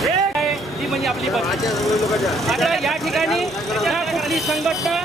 हे आहे, ही म्हणजे आपली आता या ठिकाणी ना कुठली संघटना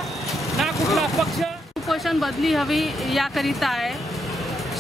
ना कुठला पक्ष उपोषण बदली हवी याकरिता आहे.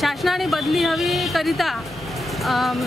शासनाने बदली हवी करिता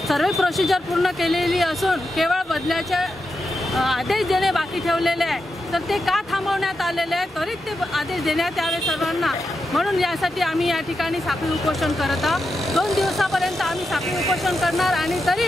सर्व प्रोसिजर पूर्ण केलेली असून केवळ बदल्याच्या आदेश देणे बाकी ठेवलेले आहे. तर ते का थांबवण्यात आलेले आहे त्वरित ते आदेश देण्यात यावे सर्वांना. म्हणून यासाठी आम्ही या ठिकाणी साखळी उपोषण करत आहोत. दोन दिवसापर्यंत आम्ही साखळी उपोषण करणार आणि तरी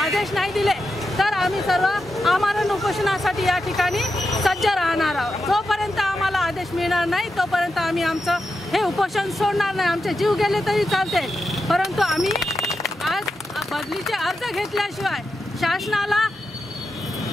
आदेश नाही दिले तर आम्ही सर्व आमरण उपोषणासाठी या ठिकाणी सज्ज राहणार आहोत. जोपर्यंत आम्हाला आदेश मिळणार नाही तोपर्यंत आम्ही आमचं हे उपोषण सोडणार नाही. आमचे जीव गेले तरी चालते परंतु आम्ही आज बदलीचे अर्ज घेतल्याशिवाय शासनाला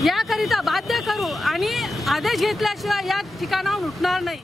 याकरिता बाध्य करू आणि आदेश घेतल्याशिवाय या ठिकाणाहून उठणार नाही.